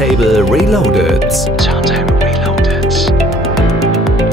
Turntable Reloaded. Turntable Reloaded.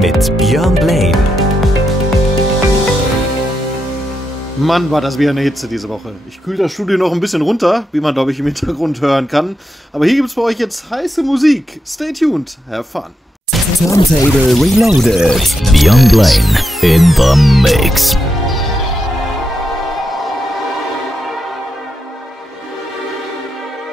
Mit Björn Blaine. Mann, war das wieder eine Hitze diese Woche. Ich kühle das Studio noch ein bisschen runter, wie man, glaube ich, im Hintergrund hören kann. Aber hier gibt es für euch jetzt heiße Musik. Stay tuned, have fun. Turntable Reloaded. Björn Blaine in the Mix.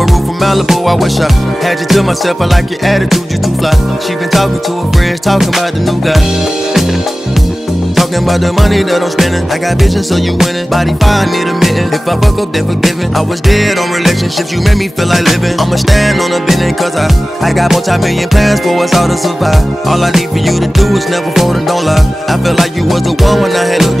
Peru from Malibu. I wish I had you to myself. I like your attitude, you too fly. She been talking to her friends, talking about the new guy. Talking about the money that I'm spending. I got vision, so you winning. Body fine, need a mitten. If I fuck up, then forgiven. I was dead on relationships, you made me feel like living. I'ma stand on a bending, cause I, I got multi-million plans for us all to survive. All I need for you to do is never fold and don't lie. I felt like you was the one when I had looked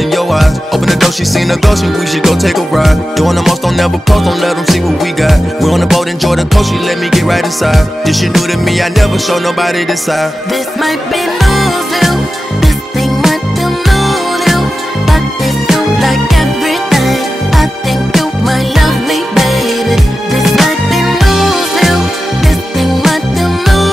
in your eyes. Open the door, she seen a ghost, and we should go take a ride. Doing the most, don't never post, don't let them see what we got. We on the boat, enjoy the coast, she let me get right inside. This shit new to me, I never show nobody this side. This might be